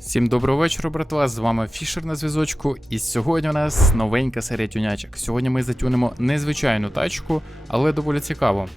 Всім доброго вечора, братва. З вами Фішер на зв'язочку. І сьогодні у нас новенька серія тюнячок. Сьогодні ми затюнемо незвичайну тачку, але доволі цікаво.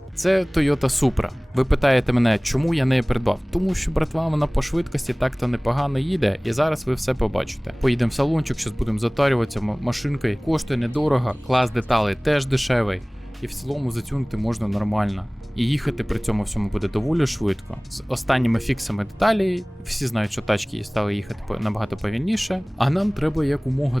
Це Toyota Supra. Ви питаєте мене, чому я неї придбав? Тому що, братва, вона по швидкості так-то непогано їде, і зараз ви все побачите. Поїдемо в салончик, зараз будемо затарюватися машинкою. Коштує недорого, клас деталей теж дешевий. І в цілому затюнути можна нормально. І їхати при цьому всьому буде доволі швидко. З останніми фіксами деталей всі знають, що тачки стали їхати набагато повільніше, а нам треба якомога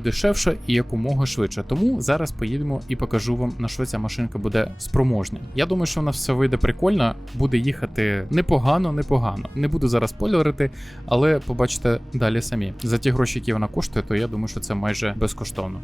дешевше і якомога швидше. Тому зараз поїдемо і покажу вам, на що ця машинка буде спроможня. Я думаю, що вона все вийде прикольно, буде їхати непогано, непогано. Не буду зараз спойлерити, але побачите далі самі. За ті гроші, які вона коштує, то я думаю, що це майже безкоштовно.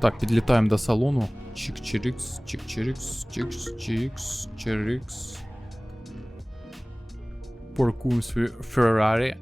Так, підлітаємо до салону. Чик-чирікс, чик-чирікс, чикс-чикс, чирікс. Паркуємо свій Феррарі.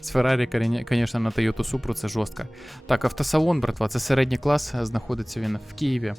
З Феррарі, звісно, на Toyota Supra це жорстко. Так, автосалон, братва, це середній клас, знаходиться він в Києві.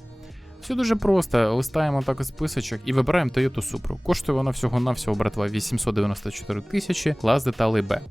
Все дуже просто. Листаємо так списочок і вибираємо Toyota Supra. Коштує вона всього-навсього, братва, 894 тисячі, клас деталей Б.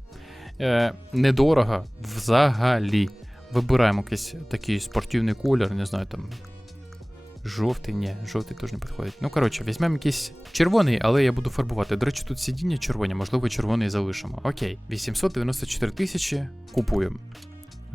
Е, недорого взагалі. Вибираємо якийсь такий спортивний колір, не знаю, там. Жовтий, ні, жовтий теж не підходить. Ну, коротше, візьмемо якийсь червоний, але я буду фарбувати. До речі, тут сидіння червоні, можливо, червоний залишимо. Окей, 894 тисячі купуємо.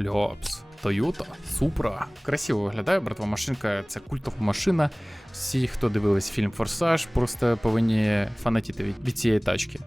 Льопс. Toyota Supra. Красиво виглядає, братва. Машинка це культова машина. Всі, хто дивились фільм Форсаж, просто повинні фанатіти від, від цієї тачки.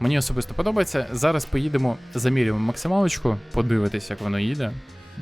Мені особисто подобається. Зараз поїдемо, замірюємо максималочку, подивитись, як воно їде.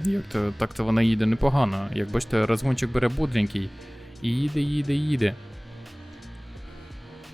Як то так-то вона їде непогано. Як бачите, розгончик бере бодренький. І їде, їде, їде.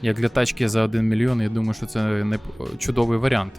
Як для тачки за 1 мільйон, я думаю, що це не чудовий варіант.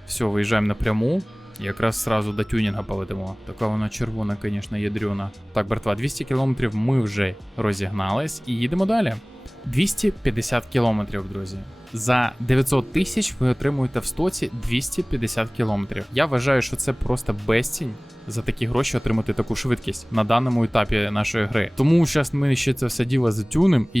Все, виїжджаємо напряму. Якраз сразу до тюнінга полетимо. Така вона червона, звісно, ядрюна. Так, братва, 200 кілометрів ми вже розігнались і їдемо далі. 250 кілометрів, друзі. За 900 тисяч ви отримуєте в стоці 250 кілометрів. Я вважаю, що це просто безцінь за такі гроші отримати таку швидкість на даному етапі нашої гри. Тому зараз ми ще це все діло затюнем, і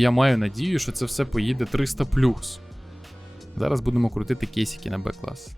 я маю надію, що це все поїде 300 Зараз будемо крутити кейсики на Б-клас.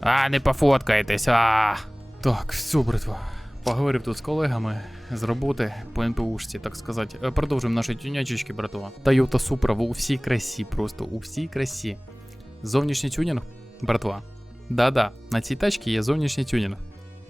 А, не пофоткайтесь, а. Так, все, братва. Поговорив тут з колегами з роботи по НПУшці, так сказати. Е, Продовжуємо наші тюнячечки, братва. Toyota Supra у всій красі, просто у всій красі. Зовнішній тюнінг, братва. Да-да, на цій тачці є зовнішній тюнінг.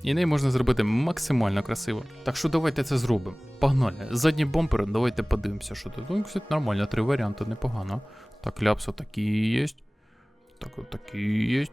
І неї можна зробити максимально красиво. Так що давайте це зробимо. Погнали. Задній бампер, давайте подивимося, що тут. Ну, кстати, нормально, три варіанти, непогано. Так, ляпс такі є. Так, от такі є.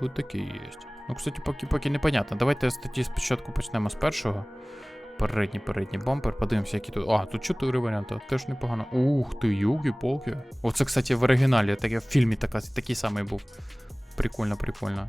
От такі є. Ну, кстати, поки, поки непонятно. Давайте статті спочатку почнемо з першого. Передній, передній бампер. Подивимося, які тут. А, тут чотири варіанти. Теж непогано. Ух ти, юги-полки. Оце, кстати, в оригіналі, таке в фільмі така, такий самий був. Прикольно, прикольно.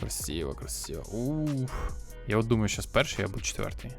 Красиво, красиво. Ух. Я от думаю, зараз перший або четвертий.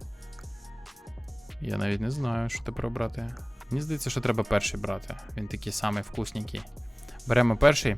Я навіть не знаю, що тепер брати. Мені здається, що треба перший брати. Він такий самий вкусненький. Беремо перший.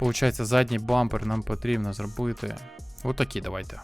Получається, задній бампер нам потрібно зробити. Отакий давайте.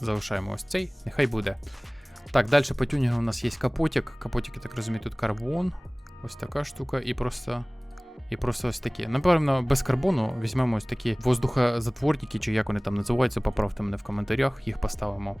Залишаємо ось цей, нехай буде. Так, далі по тюнінгу у нас є капотик. Капотик, я так розумію, тут карбон. Ось така штука, і просто. І просто ось такі. Напевно, без карбону візьмемо ось такі воздухозатворники, чи як вони там називаються, поправте мене в коментарях, їх поставимо.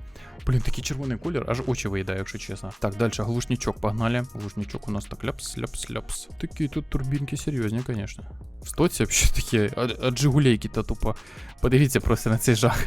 Блін, такий червоний колір, аж очі виїдає, якщо чесно. Так, далі глушничок погнали. Глушничок у нас так ляпс, ляпс, ляпс. Такі тут турбінки серйозні, звісно. В стоці взагалі такі, а, а джигулейки то тупо. Подивіться просто на цей жах.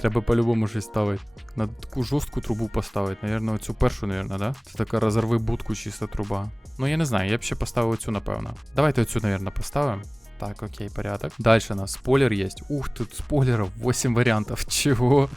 Треба по-любому щось ставити. На таку жорстку трубу поставити. Наверно, оцю першу, наверно, да? Це така розорви будку чиста труба. Ну я не знаю, я б ще поставив оцю, напевно. Давайте оцю, наверно, поставимо. Так, окей, порядок. Далі у нас спойлер є. Ух, тут спойлерів 8 варіантів. Чого?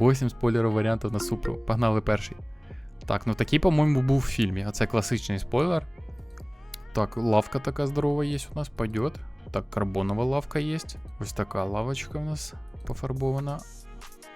8 спойлерів варіантів на супру. Погнали перший. Так, ну такий, по-моєму, був в фільмі. А це класичний спойлер. Так, лавка така здорова є у нас, пойдет. Так, карбонова лавка є. Ось така лавочка у нас пофарбована.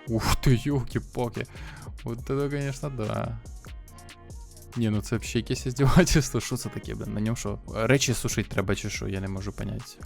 Ух ты, елки-палки. Вот это, конечно, да. Ні, ну це взагалі якесь издевательство. Що це таке, блин? На ньому що? Речі сушить треба чи що, я не можу понять.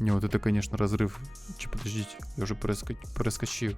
Ні, от це, конечно, розрив. Чи подождіть, я переска... перескочив.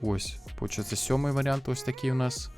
Ось, получається, сьомий варіант ось такий у нас.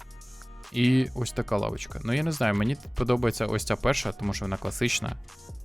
І ось така лавочка. Ну я не знаю, мені подобається ось ця перша, тому що вона класична.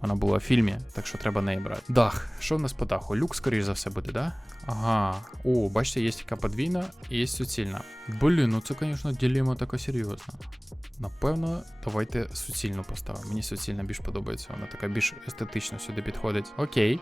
Вона була в фільмі, так що треба неї брати. Дах. Що в нас по даху? Люк, скоріш за все, буде, да? Ага. О, бачите, є така подвійна і є суцільна. Блін, ну це, звісно, ділема така серйозна. Напевно, давайте суцільну поставимо. Мені суцільна більш подобається, вона така більш естетично сюди підходить. Окей.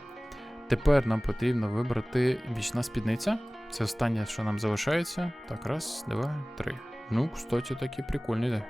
Тепер нам потрібно вибрати бічна спідниця. Це останнє, що нам залишається. Так, раз, два, три. Ну, кстати, такий прикольний е,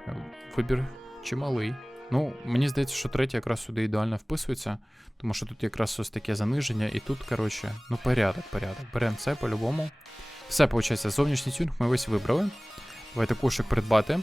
вибір чималий. Ну, мені здається, що третя якраз сюди ідеально вписується, тому що тут якраз ось таке заниження, і тут, коротше, ну порядок, порядок. Беремо це по-любому. Все, виходить, зовнішній тюнг ми ось вибрали. Давайте кошик придбати.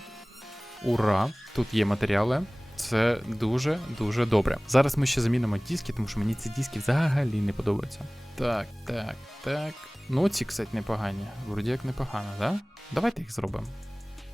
Ура! Тут є матеріали. Це дуже дуже добре. Зараз ми ще замінимо диски, тому що мені ці диски взагалі не подобаються. Так, так, так. Ну, ці, кстати, непогані. Вроді як непогано, да? Давайте їх зробимо.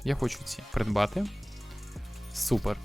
Я хочу ці придбати. Супер.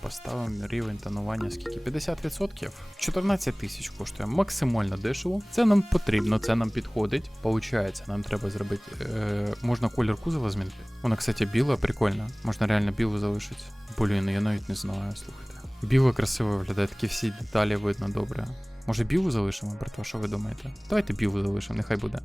Поставимо рівень тонування скільки? 50%. 14 тисяч коштує максимально дешево. Це нам потрібно, це нам підходить. Получається, нам треба зробити. Е, можна колір кузова змінити. Вона, кстати, біла, прикольна. Можна реально білу залишити. Блін, я навіть не знаю, слухайте. Біла красиво виглядає, такі всі деталі видно добре. Може білу залишимо, братва, що ви думаєте? Давайте білу залишимо, нехай буде.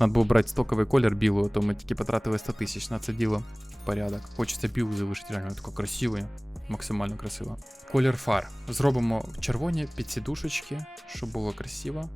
Надо було брати стоковий колір білого, то ми тільки потратили 100 тисяч на це діло. Порядок. Хочеться білу залишити, реально тако красивою, максимально красиво. Колір фар. Зробимо червоні підсідушечки, щоб було красиво.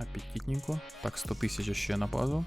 Апетитненько. Так, 100 тисяч ще на базу.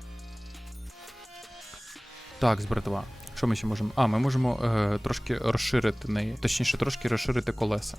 Так, з братва. Що ми ще можемо? А, ми можемо е, трошки розширити неї. Точніше, трошки розширити колеса.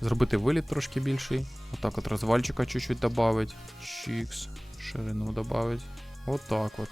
Зробити виліт трошки більший. Отак от розвальчика чуть-чуть додавить. Чікс. Ширину додавить. Отак от.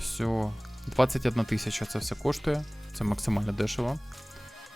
Все. 21 тисяча це все коштує. Це максимально дешево.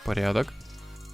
Порядок.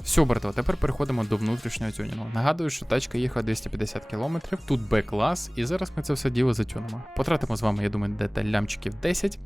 Все, братва, тепер переходимо до внутрішнього тюнінгу. Нагадую, що тачка їхала 250 км, тут Б-клас, і зараз ми це все діло затюнемо. Потратимо з вами, я думаю, де лямчиків 10.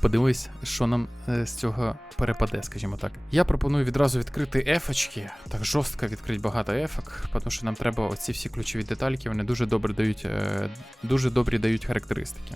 Подивись, що нам е, з цього перепаде, скажімо так. Я пропоную відразу відкрити ефочки, так жорстко відкрити багато ефок, тому що нам треба оці всі ключові детальки, вони дуже добре дають, е, дуже добрі дають характеристики.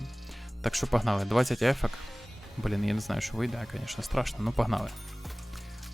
Так що погнали, 20 ефок. Блін, я не знаю, що вийде, звісно, страшно, ну погнали.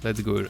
Let's go.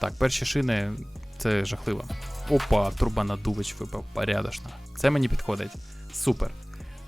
Так, перші шини це жахливо. Опа, турбонадувач випав, порядочно. Це мені підходить. Супер.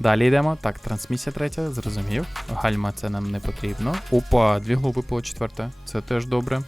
Далі йдемо. Так, трансмісія третя, зрозумів. Гальма це нам не потрібно. Опа, дві глоби по четверте. Це теж добре.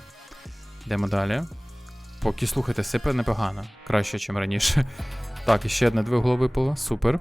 Йдемо далі. Поки слухайте, сипе непогано. Краще, ніж раніше. Так, і ще одне двигло випало. Супер.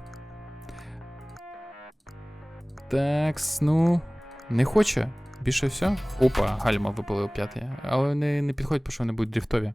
Так, ну. Не хоче. Більше все. Опа, гальма випали у п'ятий. Але не, не підходять, що вони будуть дрифтові.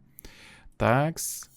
Такс.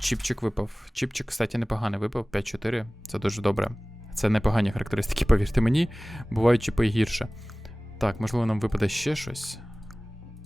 Чіпчик випав. Чіпчик, кстати, непоганий випав. 5-4. Це дуже добре. Це непогані характеристики, повірте мені. Бувають чіпи гірше. Так, можливо, нам випаде ще щось.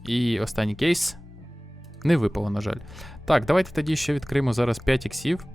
І останній кейс. Не випало, на жаль. Так, давайте тоді ще відкриємо зараз 5 іксів.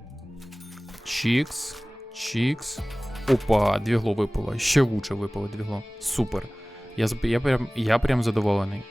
Чікс. Чікс. Опа, двігло випало. Ще лучше випало двігло. Супер. Я, я, прям, я прям задоволений.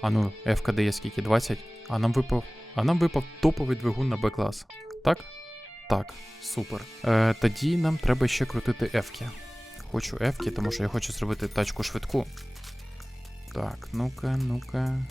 А ну, FK дає скільки? 20. А нам випав. А нам випав топовий двигун на Б-клас. Так? Так, супер. Е, тоді нам треба ще крутити F-ки. Хочу F-ки, тому що я хочу зробити тачку швидку. Так, ну-ка, ну-ка.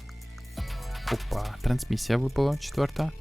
Опа, трансмісія випала, четверта.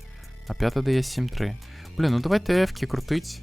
А п'ята дає 7-3. Блін, ну давайте F-ки крутить.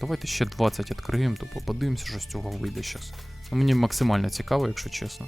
Давайте ще 20 відкриємо, то подивимося, що з цього вийде зараз. Ну, мені максимально цікаво, якщо чесно.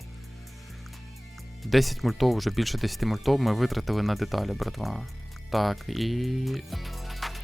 10 мультов, вже більше 10 мультов ми витратили на деталі, братва. Так, і.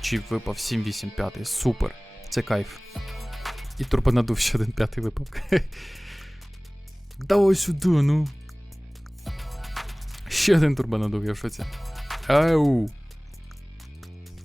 Чіп випав 7-8 5 Супер. Це кайф. І турбонадув ще один п'ятий випав. Давай сюди, ну. Ще один турбонадув, я в шоці. Ау.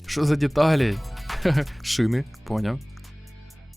Що за деталі? Шини, поняв.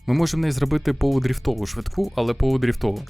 Ми можемо в неї зробити полудріфтову швидку, але полудріфтову.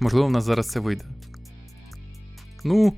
Можливо, в нас зараз це вийде. Ну.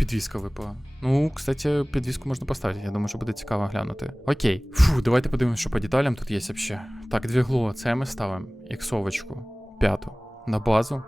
Підвіска випала. Ну, кстати, підвіску можна поставити. Я думаю, що буде цікаво глянути. Окей. Фу, давайте подивимося, що по деталям тут є взагалі. Так, двігло, це ми ставимо. Іксовочку. П'яту. На базу.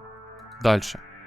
Далі.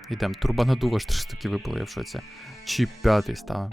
Йдемо. Турбонадува ж три штуки випало, я в шоці. Чіп п'ятий ставимо.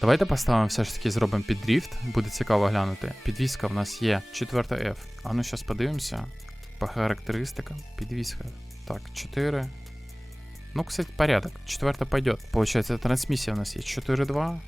Давайте поставимо все ж таки зробимо під дріфт. Буде цікаво глянути. Підвіска в нас є. Четверта F. А ну зараз подивимося. По характеристикам. Підвіска. Так, 4. Ну, кстати, порядок. Четверта пойдет. Получается, трансмісія у нас є 4-2,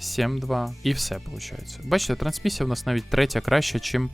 7-2 і все, получается. Бачите, трансмісія у нас навіть третя краще, ніж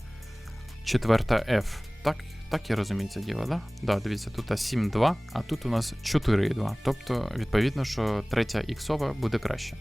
четверта F. Так, так я розумію це діло, да? Да, дивіться, тут 7-2, а тут у нас 4-2. Тобто, відповідно, що третя іксова буде краще.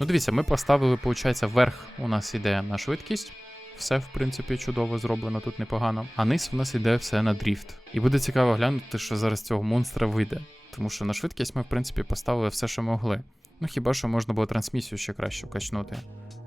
Ну, дивіться, ми поставили, виходить, вверх у нас іде на швидкість. Все, в принципі, чудово зроблено, тут непогано. А низ у нас іде все на дріфт. І буде цікаво глянути, що зараз цього монстра вийде. Тому що на швидкість ми, в принципі, поставили все, що могли. Ну хіба що можна було трансмісію ще краще вкачнути.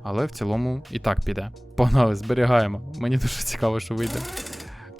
Але в цілому і так піде. Погнали, зберігаємо. Мені дуже цікаво, що вийде.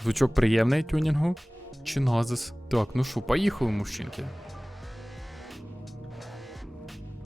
Звучок приємний тюнінгу. Чи назис? Так, ну що, поїхали, мужчинки.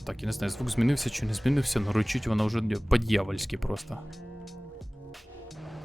Так, я не знаю, звук змінився чи не змінився, але ручить вона вже по-дьявольськи просто.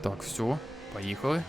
Так, все, поїхали.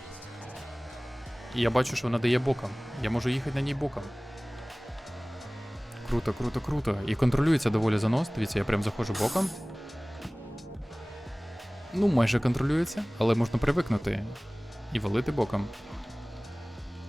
І я бачу, що вона дає боком. Я можу їхати на ній боком. Круто, круто, круто. І контролюється доволі занос. Дивіться, я прям заходжу боком. Ну, майже контролюється, але можна привикнути і валити боком.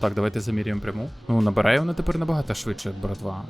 Так, давайте заміряємо пряму. Ну, набирає вона тепер набагато швидше, братва.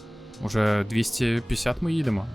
Уже 250 ми їдемо.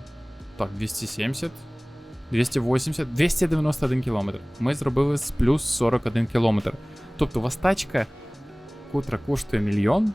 Так, 270. 280, 291 кілометр. Ми зробили з плюс 41 кілометр. Тобто у вас тачка, котра коштує мільйон,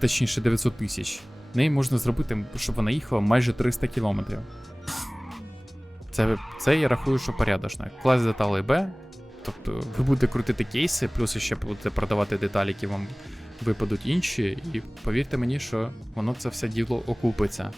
точніше 900 тисяч. Неї можна зробити, щоб вона їхала майже 300 кілометрів. Це, це я рахую, що порядочно. Клас деталей Б. Тобто ви будете крутити кейси, плюс ще будете продавати деталі, які вам випадуть інші, і повірте мені, що воно це все діло окупиться.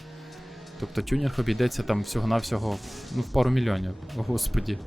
Тобто тюнінг обійдеться там всього-навсього ну, в пару мільйонів. Господі.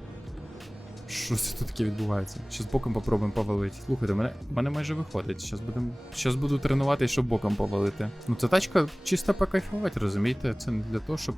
Що це тут таке відбувається? Щас боком попробуємо повалити. Слухайте, мене, мене майже виходить. Щас, будем, щас буду тренуватися, щоб боком повалити. Ну, це тачка чисто покайфувати, розумієте? Це не для того, щоб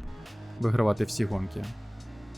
вигравати всі гонки.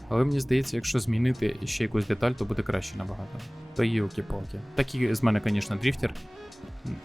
Але мені здається, якщо змінити ще якусь деталь, то буде краще набагато. Та йолки-палки. Такий з мене, звісно, дріфтер.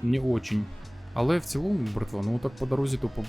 Не очень. Але в цілому, братва, ну так по дорозі, то по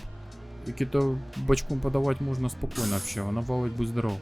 які-то бачком подавати можна спокійно вообще, вона валить будь здоров.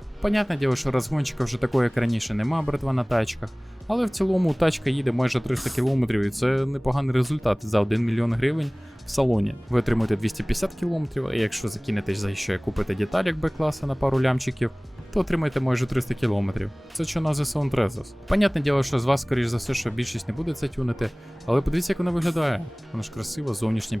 Понятне діло, що розгончика вже такого, як раніше, нема, братва, на тачках. Але в цілому тачка їде майже 300 км, і це непоганий результат за 1 мільйон гривень в салоні. Ви отримуєте 250 км, а якщо закинете за ще купите деталь як Б-класа на пару лямчиків, то отримаєте майже 300 км. Це що на The Sound Trezos. Понятне діло, що з вас, скоріш за все, що більшість не буде це тюнити, але подивіться, як вона виглядає. Вона ж красива, з зовнішнім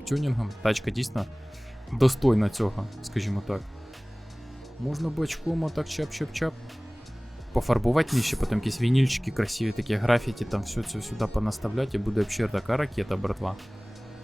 тюнінгом. Тачка дійсно достойна цього, скажімо так. Можна бочком так чап-чап-чап. Пофарбувати нижче, потім якісь вінільчики красиві, такі графіті, там все це сюди понаставляти, і буде взагалі така ракета, братва.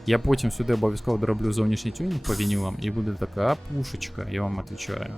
Я потім сюди обов'язково дороблю зовнішній тюнінг по вінілам, і буде така пушечка, я вам відповідаю.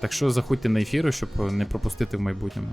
Так що заходьте на ефіри, щоб не пропустити в майбутньому.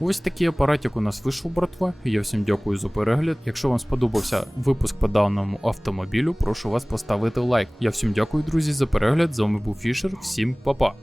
Ось такий апаратик у нас вийшов, братва. Я всім дякую за перегляд. Якщо вам сподобався випуск по даному автомобілю, прошу вас поставити лайк. Я всім дякую, друзі, за перегляд. З вами був Фішер. Всім па-па.